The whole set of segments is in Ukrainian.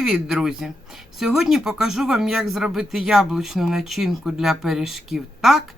Привіт, друзі! Сьогодні покажу вам, як зробити яблучну начинку для пиріжків так,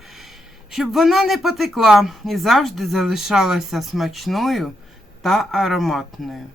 щоб вона не потекла і завжди залишалася смачною та ароматною.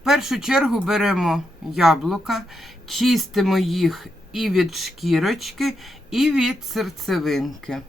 В першу чергу беремо яблука, чистимо їх і від шкірочки, і від серцевинки.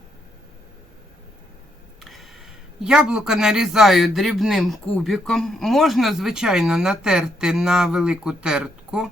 Яблука нарізаю дрібним кубиком. Можна, звичайно, натерти на велику тертку,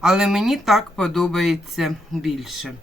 але мені так подобається більше.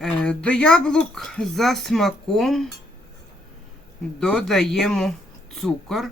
Е, До яблук за смаком додаємо цукор.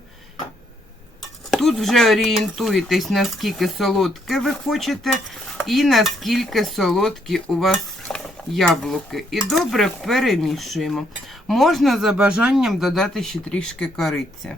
Тут вже орієнтуєтесь, наскільки солодке ви хочете, і наскільки солодкі у вас яблуки. І добре перемішуємо. Можна за бажанням додати ще трішки кориці.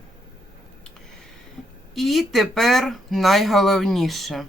І тепер найголовніше.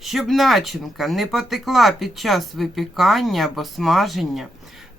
Щоб начинка не потекла під час випікання або смаження,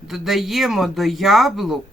додаємо до яблук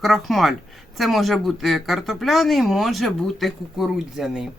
крахмаль. Це може бути картопляний, може бути кукурудзяний.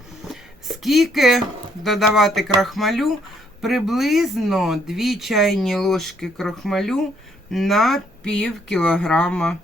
Скільки додавати крахмалю? Приблизно 2 чайні ложки крахмалю на пів кілограма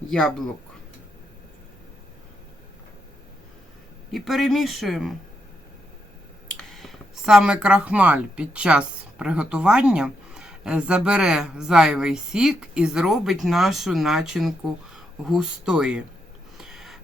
яблук. І перемішуємо. Саме крахмаль під час приготування е, забере зайвий сік і зробить нашу начинку густої.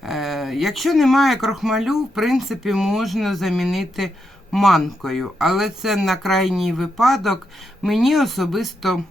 Е, Якщо немає крохмалю, в принципі, можна замінити манкою, але це на крайній випадок мені особисто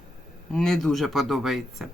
не дуже подобається.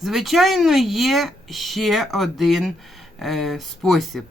Звичайно, є ще один е, спосіб.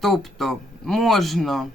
Тобто можна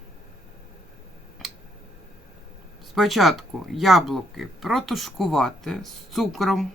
спочатку яблуки протушкувати з цукром.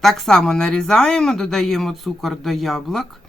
Так само нарізаємо, додаємо цукор до яблук,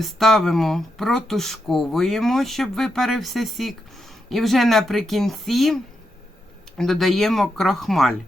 ставимо, протушковуємо, щоб випарився сік. І вже наприкінці додаємо крохмаль.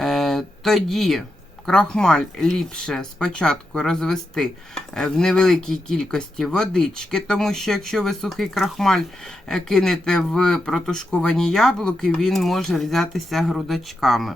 Е, Тоді крохмаль ліпше спочатку розвести е, в невеликій кількості водички, тому що якщо ви сухий крохмаль е, кинете в протушковані яблуки, він може взятися грудочками.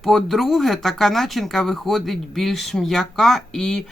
По-друге, така начинка виходить більш м'яка і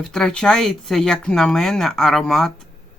втрачається, як на мене, аромат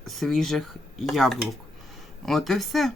свіжих яблук. От і все.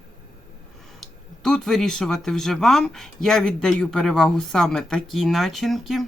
Тут вирішувати вже вам. Я віддаю перевагу саме такій начинки.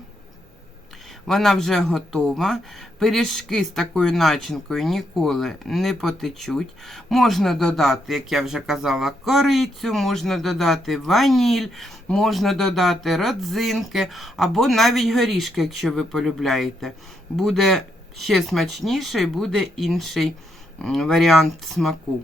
Вона вже готова. Пиріжки з такою начинкою ніколи не потечуть. Можна додати, як я вже казала, корицю, можна додати ваніль, можна додати родзинки або навіть горішки, якщо ви полюбляєте. Буде ще смачніше і буде інший варіант смаку.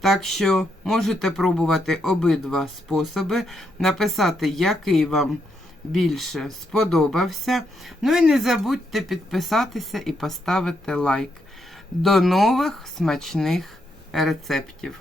Так що можете пробувати обидва способи, написати, який вам більше сподобався. Ну і не забудьте підписатися і поставити лайк. До нових смачних рецептів!